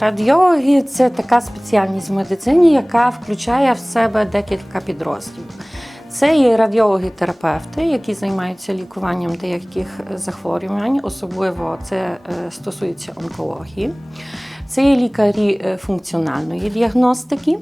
Радіологи це така спеціальність в медицині, яка включає в себе декілька підрозділів. Це є радіологи-терапевти, які займаються лікуванням деяких захворювань, особливо це е, стосується онкології. Це є лікарі е, функціональної діагностики,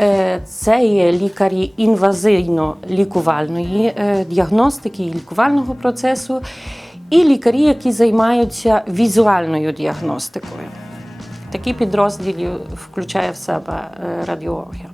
е, це є лікарі інвазивно-лікувальної діагностики і лікувального процесу, і лікарі, які займаються візуальною діагностикою. Такі підрозділі включає в себе е, радіологія.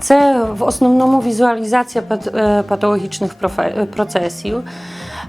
Це в основному візуалізація е, патологічних е, процесів.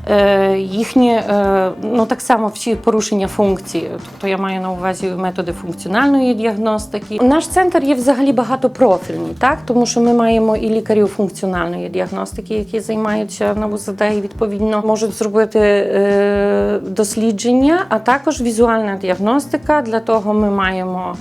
Е, Їхні, е, ну так само всі порушення функцій, тобто я маю на увазі методи функціональної діагностики. Наш центр є взагалі багатопрофільний, так тому що ми маємо і лікарів функціональної діагностики, які займаються на УЗД і відповідно можуть зробити е, дослідження, а також візуальна діагностика. Для того ми маємо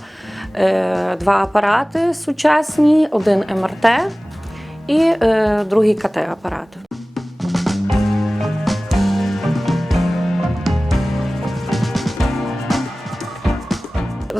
два апарати сучасні: один МРТ і е, другий КТ-апарат.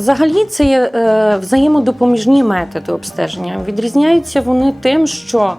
Взагалі, це є е, взаємодопоміжні методи обстеження. Відрізняються вони тим, що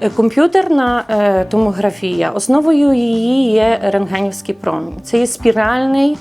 е, комп'ютерна е, томографія, основою її є рентгенівський промінь. Це є спіральний.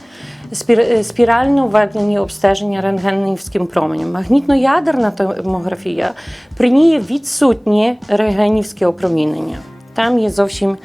спір- Спірально введені обстеження рентгенівським променем. Магнітно-ядерна томографія при ній відсутнє рентгенівське опромінення. Там є зовсім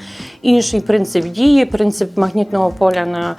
інший принцип дії, принцип магнітного поля на,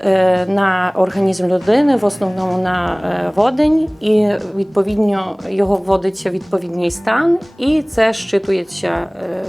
е, на організм людини, в основному на е, водень, і відповідно його вводиться в відповідний стан, і це щитується е,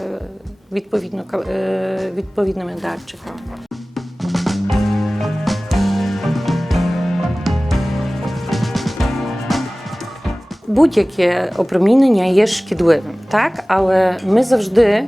відповідно відповідними датчиками. Будь-яке опромінення є шкідливим, так? але ми завжди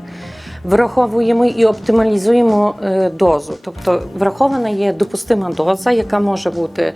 враховуємо і оптималізуємо е, дозу. Тобто врахована є допустима доза, яка може бути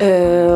е,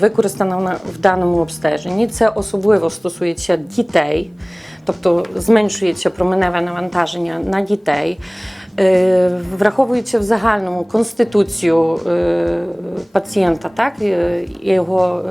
використана на- в даному обстеженні. Це особливо стосується дітей, тобто зменшується променеве навантаження на дітей. Е, Враховується в загальному конституцію пацієнта, так його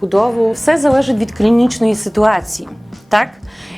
будову. Все залежить від клінічної ситуації, так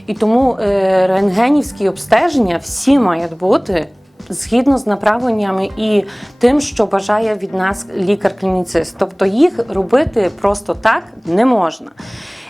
і тому е, рентгенівські обстеження всі мають бути. Згідно з направленнями і тим, що бажає від нас лікар-клініцист. Тобто їх робити просто так не можна.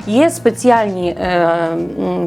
Є спеціальні е,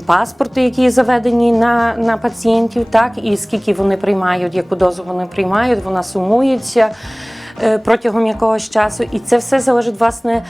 паспорти, які заведені на, на пацієнтів, так, і скільки вони приймають, яку дозу вони приймають, вона сумується е, протягом якогось часу. І це все залежить власне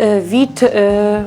е, від. Е,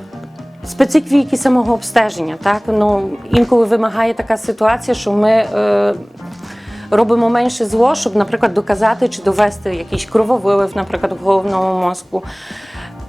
Специфіки самого обстеження, так ну інколи вимагає така ситуація, що ми е, робимо менше зло, щоб, наприклад, доказати чи довести якийсь крововилив, наприклад, в головному мозку.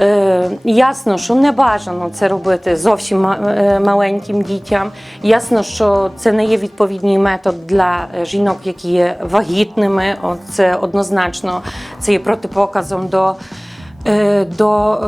Е, ясно, що не бажано це робити зовсім е, маленьким дітям. Ясно, що це не є відповідний метод для жінок, які є вагітними. От Це однозначно це є протипоказом до. Е, До,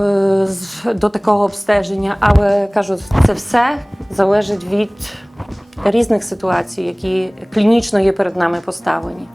е, до такого обстеження, але кажу, це все залежить від різних ситуацій, які клінічно є перед нами поставлені.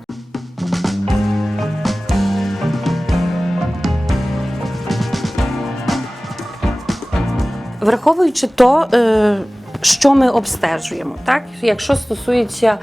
Враховуючи то, е, що ми обстежуємо, так? якщо стосується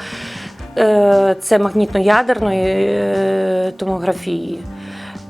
це магнітно-ядерної томографії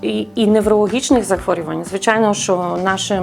і, і неврологічних захворювань, звичайно, що нашим,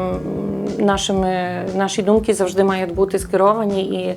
нашими, наші думки завжди мають бути скеровані і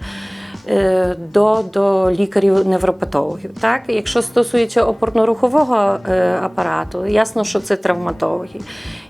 е, до, до лікарів-невропатологів. Так? Якщо стосується опорно-рухового е, апарату, ясно, що це травматологи.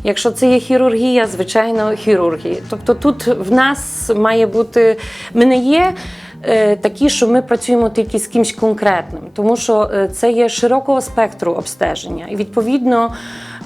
Якщо це є хірургія, звичайно, хірургії. Тобто тут в нас має бути, ми не є. Е, Такі, що ми працюємо тільки з кимсь конкретним, тому що е, це є широкого спектру обстеження, і відповідно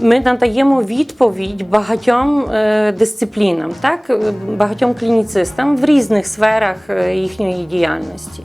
ми надаємо відповідь багатьом е, дисциплінам, так багатьом клініцистам в різних сферах їхньої діяльності.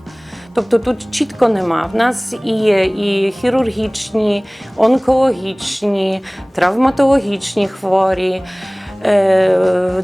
Тобто тут чітко нема. В нас і є і хірургічні, онкологічні, травматологічні хворі,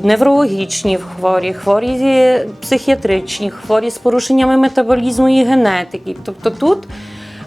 неврологічні хворі, хворі психіатричні, хворі з порушеннями метаболізму і генетики. Тобто тут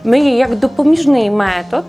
Ми є як допоміжний метод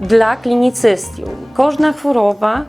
для клініцистів. Кожна хвороба е,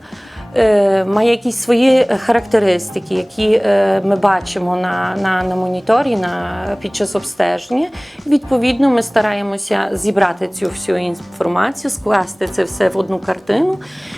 має якісь свої характеристики, які е, ми бачимо на, на, на моніторі на, під час обстеження. Відповідно, ми стараємося зібрати цю всю інформацію, скласти це все в одну картину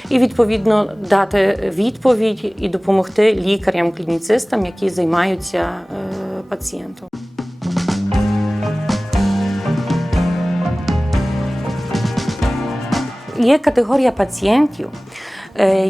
і відповідно дати відповідь і допомогти лікарям-клініцистам, які займаються е, пацієнтом. Є категорія пацієнтів, е,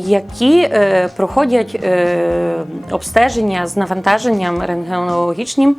які е, проходять е, обстеження з навантаженням рентгенологічним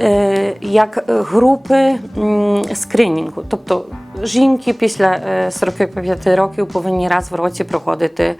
е, як групи скринінгу. Тобто жінки після е, 45 років повинні раз в році проходити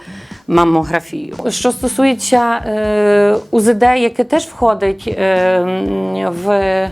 мамографію. Що стосується е, УЗД, яке теж входить е, в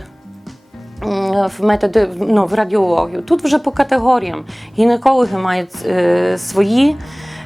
в методи ну, в радіологію. Тут вже по категоріям. Гінекологи мають е, свої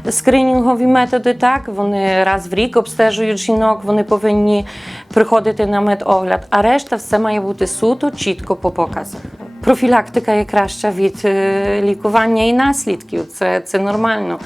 скринінгові методи. Так, вони раз в рік обстежують жінок, вони повинні приходити на медогляд, а решта все має бути суто, чітко по показах. Профілактика є краща від е, лікування і наслідків. Це, це нормально.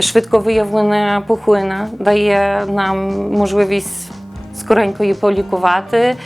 Швидко виявлена пухлина дає нам можливість скоренько її полікувати,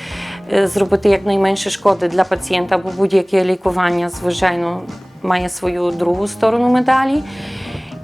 е, зробити якнайменше шкоди для пацієнта, бо будь-яке лікування, звичайно, має свою другу сторону медалі.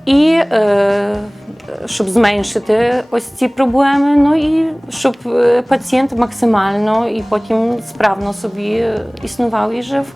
І е, щоб зменшити ось ці проблеми, ну і щоб е, пацієнт максимально і потім справно собі існував і жив.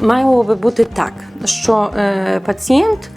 Мало би бути так, що е, пацієнт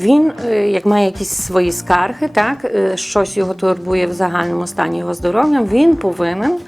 він е, як має якісь свої скарги, так, е, щось його турбує в загальному стані його здоров'я, він повинен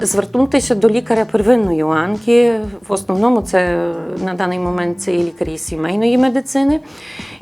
звернутися до лікаря первинної ланки. В основному це на даний момент це і лікарі сімейної медицини,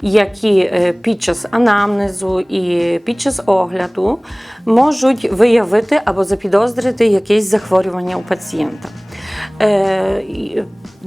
які е, під час анамнезу і під час огляду можуть виявити або запідозрити якесь захворювання у пацієнта.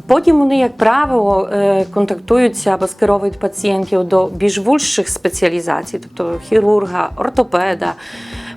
Потім вони, як правило, е, контактуються або скеровують пацієнтів до більш вужчих спеціалізацій, тобто хірурга, ортопеда.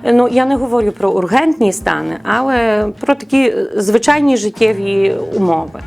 Е, Ну, я не говорю про ургентні стани, але про такі звичайні життєві умови.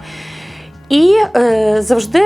І е, завжди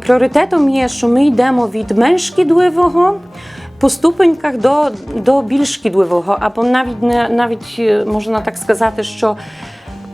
пріоритетом є, що ми йдемо від менш шкідливого по ступеньках до, до більш шкідливого, або навіть навіть е, можна так сказати, що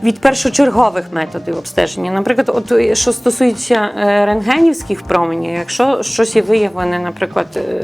від першочергових методів обстеження. Наприклад, от е, що стосується е, рентгенівських променів, якщо щось є виявлене, наприклад, е,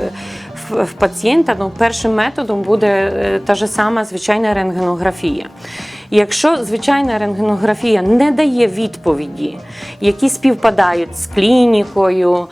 в, пацієнта, ну, першим методом буде та ж сама звичайна рентгенографія. Якщо звичайна рентгенографія не дає відповіді, які співпадають з клінікою,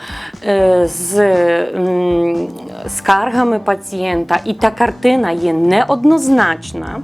з скаргами пацієнта, і та картина є неоднозначна,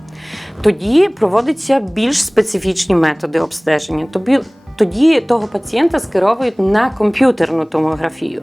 тоді проводяться більш специфічні методи обстеження. Тобі тоді того пацієнта скеровують на комп'ютерну томографію,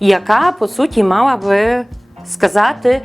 яка по суті мала би сказати,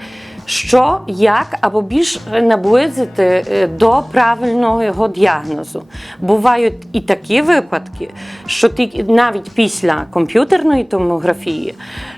що, як або більш наблизити е, до правильного його діагнозу. Бувають і такі випадки, що ти навіть після комп'ютерної томографії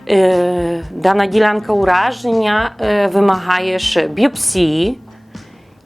е, дана ділянка ураження е, вимагає ще біопсії.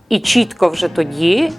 І чітко вже тоді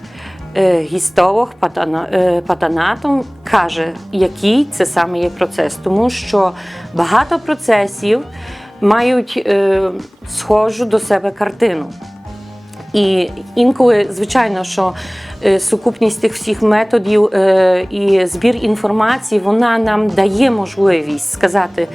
е, гістолог, е, патанатом каже, який це саме є процес, тому що багато процесів мають е, схожу до себе картину. І інколи, звичайно, що е, сукупність тих всіх методів е, і збір інформації вона нам дає можливість сказати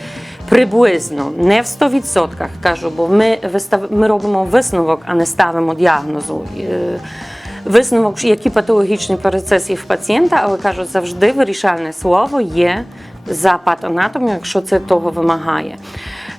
приблизно, не в 100%, кажу, бо ми, вистав, ми робимо висновок, а не ставимо діагнозу. Висновок, які патологічні процеси в пацієнта, але кажу, завжди вирішальне слово є за патонатом, якщо це того вимагає.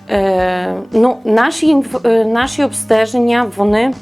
Е, ну, наші, е, наші обстеження, вони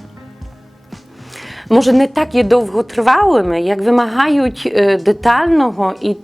може не так є довготривалими, як вимагають е, детального і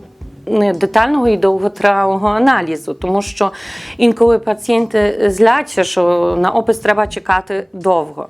детального і довготривалого аналізу, тому що інколи пацієнти зляться, що на опис треба чекати довго.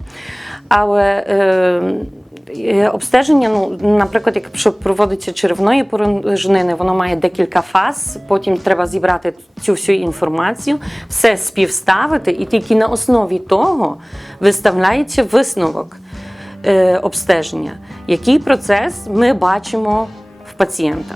Але Е, Обстеження, ну, наприклад, якщо проводиться черевної порожнини, воно має декілька фаз. Потім треба зібрати цю всю інформацію, все співставити, і тільки на основі того виставляється висновок е, обстеження, який процес ми бачимо в пацієнта.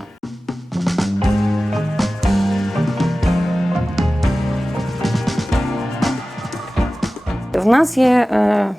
В нас є е,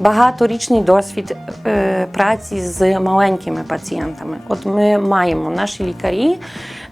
багаторічний досвід е, праці з маленькими пацієнтами. От ми маємо наші лікарі,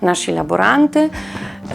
наші лаборанти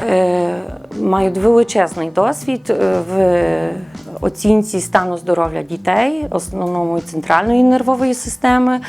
е, мають величезний досвід е, в оцінці стану здоров'я дітей, основному центральної нервової системи.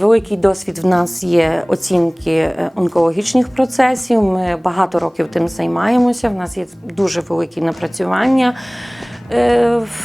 Великий досвід в нас є оцінки онкологічних процесів. Ми багато років тим займаємося. В нас є дуже великі напрацювання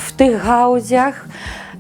в тих гаузях.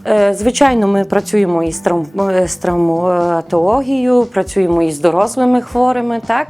Е, Звичайно, ми працюємо із травм- е, з травматологією, працюємо із дорослими хворими, так?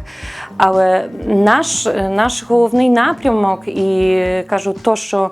Але наш, е, наш головний напрямок, і кажу, то, що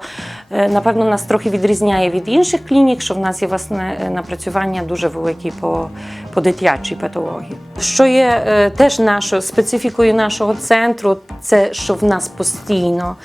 е, напевно нас трохи відрізняє від інших клінік, що в нас є власне е, напрацювання дуже великі по, по дитячій патології. Що є е, теж нашою специфікою нашого центру, це що в нас постійно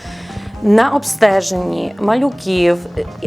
на обстеженні малюків,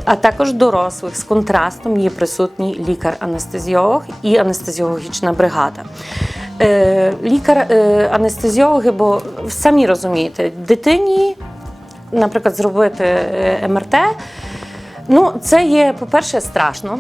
а також дорослих з контрастом є присутній лікар-анестезіолог і анестезіологічна бригада. Е, Лікар-анестезіологи, бо самі розумієте, дитині, наприклад, зробити е, МРТ, ну, це є, по-перше, страшно.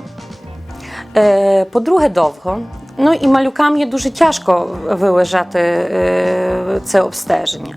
Е, По-друге, довго. Ну і малюкам є дуже тяжко вилежати е, це обстеження.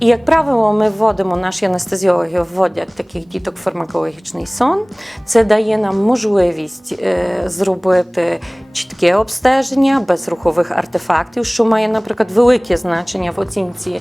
І, як правило, ми вводимо, наші анестезіологи вводять таких діток в фармакологічний сон. Це дає нам можливість е, зробити чітке обстеження без рухових артефактів, що має, наприклад, велике значення в оцінці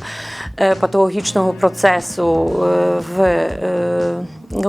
е, патологічного процесу е, в, е,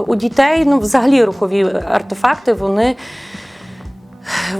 у дітей. Ну, взагалі, рухові артефакти вони.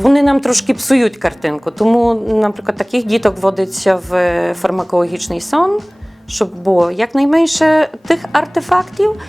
Вони нам трошки псують картинку. Тому, наприклад, таких діток вводиться в фармакологічний сон, щоб було якнайменше тих артефактів,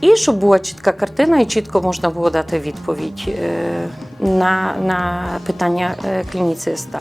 і щоб була чітка картина, і чітко можна було дати відповідь е, на, на питання е, клініциста.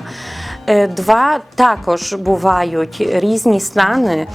Е, Два також бувають різні стани.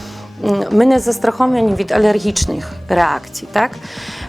Ми не застраховані від алергічних реакцій, так?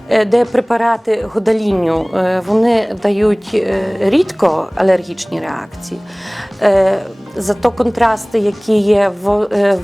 Е, де препарати годалінню е, вони дають е, рідко алергічні реакції. Зато контрасти, які є,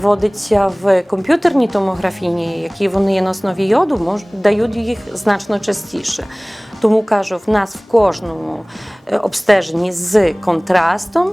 вводяться в комп'ютерній томографії, які вони є на основі йоду, мож, дають їх значно частіше. Тому кажу, в нас в кожному обстеженні з контрастом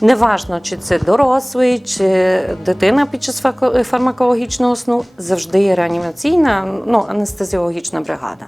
Неважно, чи це дорослий, чи дитина під час фармакологічного сну, завжди є реанімаційна, ну, анестезіологічна бригада.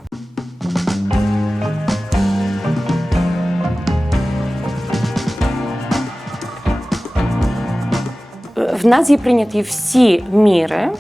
В нас є прийняті всі міри,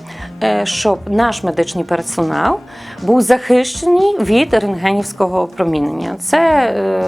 е, щоб наш медичний персонал був захищений від рентгенівського опромінення. Це е,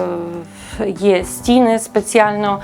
є стіни спеціально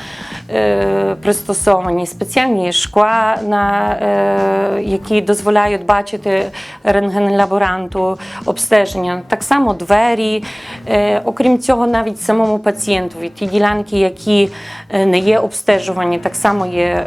е, пристосовані, спеціальні шкла, на, е, які дозволяють бачити рентген-лаборанту обстеження. Так само двері. Е, окрім цього, навіть самому пацієнтові ті ділянки, які е, не є обстежувані, так само є.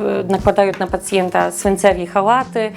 Е, накладають на пацієнта свинцеві халати.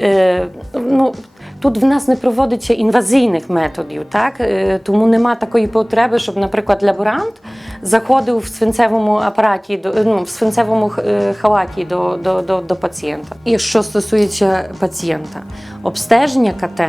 Е, ну, тут в нас не проводиться інвазійних методів, так? Е, тому нема такої потреби, щоб, наприклад, лаборант заходив в свинцевому апараті, до- ну, в свинцевому е, халаті до, до, до, до пацієнта. І що стосується пацієнта, обстеження КТ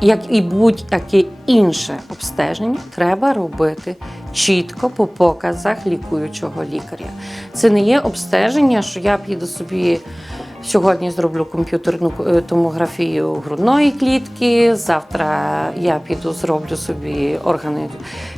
як і будь-яке інше обстеження, треба робити чітко по показах лікуючого лікаря. Це не є обстеження, що я піду собі. Сьогодні зроблю комп'ютерну е, томографію грудної клітки. Завтра я піду зроблю собі органи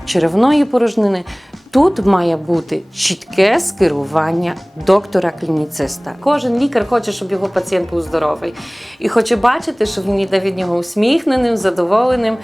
черевної порожнини. Тут має бути чітке скерування доктора-клініциста. Кожен лікар хоче, щоб його пацієнт був здоровий, і хоче бачити, що він йде від нього усміхненим, задоволеним.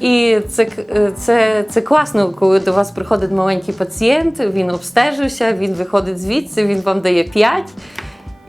І це, е, це, це класно, коли до вас приходить маленький пацієнт, він обстежився, він виходить звідси, він вам дає 5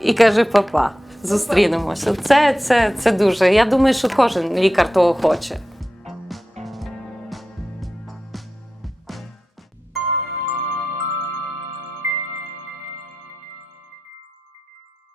і каже: Папа, зустрінемося. Це, це, це дуже. Я думаю, що кожен лікар того хоче.